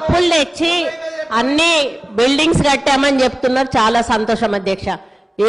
అప్పులు తెచ్చి అన్ని బిల్డింగ్స్ కట్టామని చెప్తున్నారు చాలా సంతోషం అధ్యక్ష.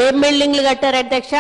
ఏం బిల్డింగ్లు కట్టారు అధ్యక్ష?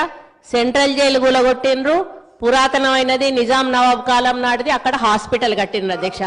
సెంట్రల్ జైలు కూలగొట్టినరు పురాతనమైనది నిజాం నవాబ్ కాలం నాటిది అక్కడ హాస్పిటల్ కట్టిండ్రు అధ్యక్ష.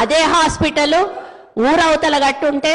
అదే హాస్పిటల్ ఊరవతల కట్టుంటే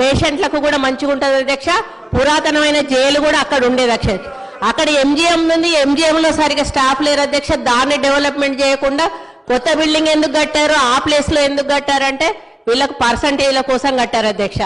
పేషెంట్లకు కూడా మంచిగా ఉంటుంది అధ్యక్ష. పురాతనమైన జైలు కూడా అక్కడ ఉండేది అధ్యక్ష అక్కడ ఎంజిఎం ఉంది ఎంజిఎంలో సరిగా స్టాఫ్ లేరు అధ్యక్ష. దాన్ని డెవలప్మెంట్ చేయకుండా కొత్త బిల్డింగ్ ఎందుకు కట్టారు? ఆ ప్లేస్లో ఎందుకు కట్టారంటే వీళ్ళకు పర్సంటేజ్ల కోసం కట్టారు అధ్యక్ష.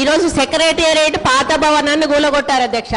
ఈ రోజు సెక్రటేరియట్ పాత భవనాన్ని కూలగొట్టారు అధ్యక్ష.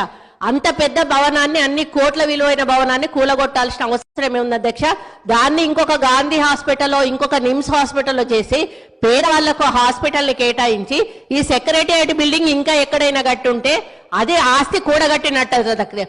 అంత పెద్ద భవనాన్ని అన్ని కోట్ల విలువైన భవనాన్ని కూలగొట్టాల్సిన అవసరం ఉంది అధ్యక్ష. దాన్ని ఇంకొక గాంధీ హాస్పిటల్లో ఇంకొక నిమ్స్ హాస్పిటల్లో చేసి పేదవాళ్ళకు హాస్పిటల్ని కేటాయించి ఈ సెక్రటేరియట్ బిల్డింగ్ ఇంకా ఎక్కడైనా కట్టుంటే అదే ఆస్తి కూడగట్టినట్టు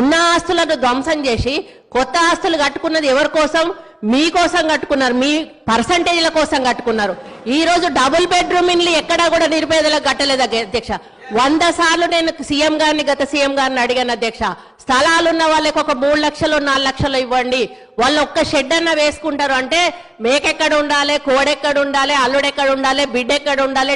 ఉన్న ఆస్తులను ధ్వంసం చేసి కొత్త ఆస్తులు కట్టుకున్నది ఎవరి కోసం? మీ కోసం కట్టుకున్నారు మీ పర్సంటేజ్ల కోసం కట్టుకున్నారు. ఈ రోజు డబుల్ బెడ్రూమ్ ఇండ్లు ఎక్కడా కూడా నిరుపేదలకు కట్టలేదు అధ్యక్ష. వంద సార్లు నేను సీఎం గారిని గత సీఎం గారిని అడిగాను అధ్యక్ష. స్థలాలు ఉన్న వాళ్ళకి ఒక మూడు లక్షలు నాలుగు లక్షలు ఇవ్వండి. వాళ్ళు ఒక్క షెడ్ అన్న వేసుకుంటారు. అంటే మేకెక్కడ ఉండాలి కోడెక్కడ ఉండాలి అల్లుడెక్కడ ఉండాలి బిడ్డ ఎక్కడ ఉండాలి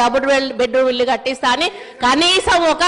డబుల్ బెడ్రూమ్ ఇల్లు కట్టిస్తా అని కనీసం ఒక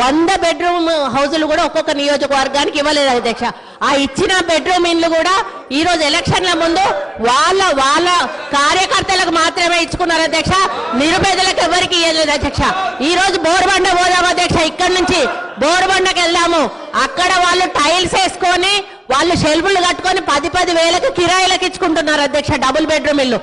వంద బెడ్రూమ్ హౌజులు కూడా ఒక్కొక్క నియోజకవర్గానికి ఇవ్వలేదు అధ్యక్ష. ఆ ఇచ్చిన బెడ్రూమ్ ఇల్లు కూడా ఈ రోజు ఎలక్షన్ల ముందు వాళ్ళ వాళ్ళ కార్యకర్తలకు మాత్రమే ఇచ్చుకున్నారు అధ్యక్ష. నిరుపేదలకు ఎవరికి ఇవ్వలేదు అధ్యక్ష. ఈ రోజు బోర్బండ పోదాం అధ్యక్ష. ఇక్కడ నుంచి బోర్బండకి వెళ్ళాము అక్కడ వాళ్ళు టైల్స్ వేసుకొని వాళ్ళు షెల్ఫ్లు కట్టుకొని పది పది వేలకు కిరాయిలకు ఇచ్చుకుంటున్నారు అధ్యక్ష డబుల్ బెడ్రూమ్ ఇల్లు.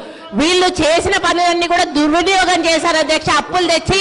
వీళ్ళు చేసిన పనులన్నీ కూడా దుర్వినియోగం చేశారు అధ్యక్ష. అప్పులు తెచ్చి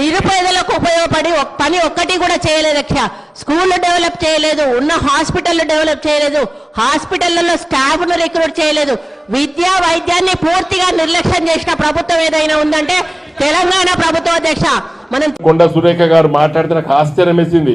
నిరుపేదలకు ఉపయోగపడి పని ఒక్కటి కూడా చేయలేదు అధ్యక్ష. స్కూల్ డెవలప్ చేయలేదు ఉన్న హాస్పిటల్ డెవలప్ చేయలేదు హాస్పిటళ్ళలో స్టాఫ్ను రిక్రూట్ చేయలేదు. విద్యా వైద్యాన్ని పూర్తిగా నిర్లక్ష్యం చేసిన ప్రభుత్వం ఏదైనా ఉందంటే తెలంగాణ ప్రభుత్వం అధ్యక్ష. మనం కొండ సురేఖ గారు మాట్లాడితే నాకు ఆశ్చర్యం వేసింది.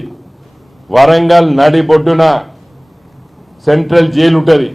వరంగల్ నడిబొడ్డున సెంట్రల్ జైలు ఉంటుంది.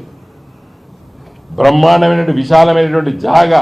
బ్రహ్మాండమైనటువంటి విశాలమైనటువంటి జాగా.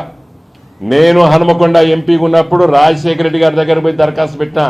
నేను హనుమకొండ ఎంపీగా ఉన్నప్పుడు రాజశేఖర రెడ్డి గారి దగ్గర పోయి దరఖాస్తు పెట్టిన.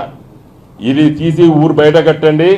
ఇది తీసి ఊరు బయట కట్టండి.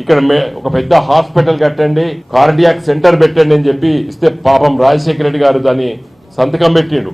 ఇక్కడ ఒక పెద్ద హాస్పిటల్ కట్టండి. కార్డియాక్ సెంటర్ పెట్టండి అని చెప్పి ఇస్తే పాపం రాజశేఖర రెడ్డి గారు దాన్ని సంతకం పెట్టిండు.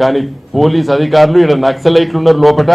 కానీ పోలీస్ అధికారులు ఇక్కడ నక్సలైట్లు ఉన్నారు లోపట.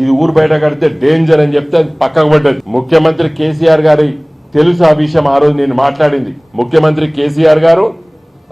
ఇది ఊరు బయట కడితే డేంజర్ అని చెప్తే అది పక్కకు పడ్డది. ముఖ్యమంత్రి కేసీఆర్ గారి తెలుసు ఆ విషయం ఆ రోజు నేను మాట్లాడింది. ముఖ్యమంత్రి కేసీఆర్ గారు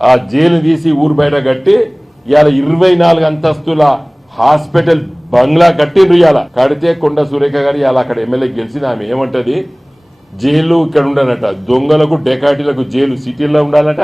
ఆ జైలు తీసి ఊరు బయట కట్టి ఇవాళ ఇరవై నాలుగు అంతస్తుల హాస్పిటల్ బంగ్లా కట్టిండ్రు ఇవాళ. కడితే కొండ సురేఖ గారు ఇవాళ అక్కడ ఎమ్మెల్యే గెలిచింది. ఆమె ఏమంటది? జైలు ఇక్కడ ఉండాలట. దొంగలకు డెకాటీలకు జైలు సిటీల్లో ఉండాలట.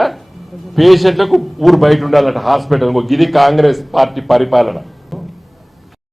పేషెంట్లకు ఊరు బయట ఉండాలట. హాస్పిటల్ ఇది కాంగ్రెస్ పార్టీ పరిపాలన.